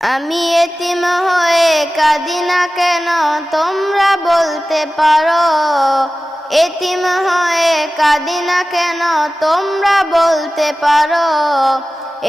আমি এতিম হয়ে কাঁদি না কেন? তোমরা বলতে পারো। এতিম হয়ে কাঁদি না কেন? তোমরা বলতে পারো।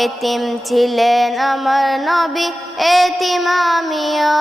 এতিম ছিলেন আমার নবী, এতিম আমিও।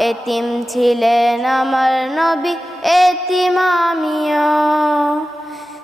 এতিম ছিলেন আমার নবী, এতিম আমিও।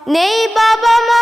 নেই বাবা মায়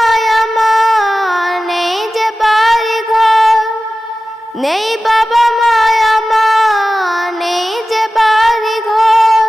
বাবা মায় আমার নেই যে বাড়ি ঘর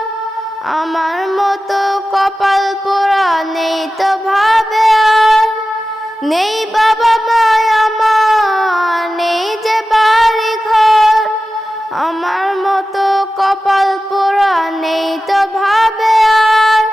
আমার মতো কপাল পোড়া নেই তো ভাবে আর। নেই বাবা মায় আমার নেই যে বাড়ি ঘর আমার মতো কপাল পোড়া নেই তো ভাবে আর।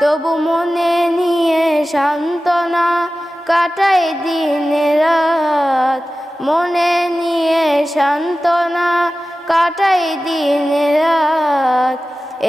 তবু মনে নিয়ে সান্ত্বনা কাটাই দিন রাত। মনে নিয়ে সান্ত্বনা কাটাই দিন রাত।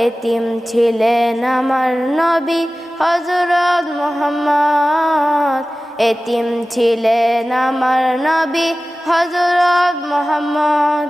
এতিম ছিলেন আমার নবী হজরত মোহাম্মদ। এতিম ছিলেন আমার নবী হজরত মোহাম্মদ।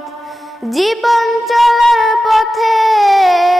জীবন চলার পথে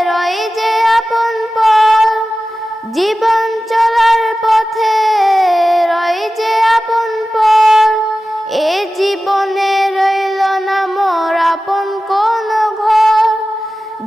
রয় যে আপন পর জীবন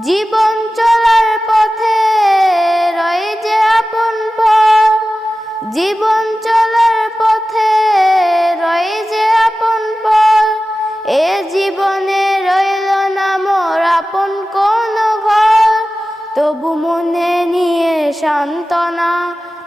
জীবন চলার পথে রয় যে আপন পর জীবন চলার পথে রয় যে আপন পর এ জীবনে রইল না মোর আপন কোন ঘর। তবু মনে নিয়ে সান্ত্বনা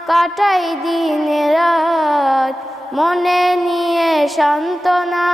কাটাই দিন রাত। মনে নিয়ে সান্ত্বনা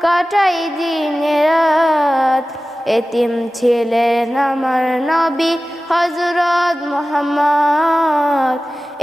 কাটাই দিন রাত। এতিম ছিলেন আমার নবী হজরত মোহাম্মদ।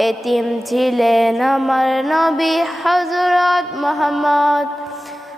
এতিম ছিলেন আমার নবী হজরত মোহাম্মদ।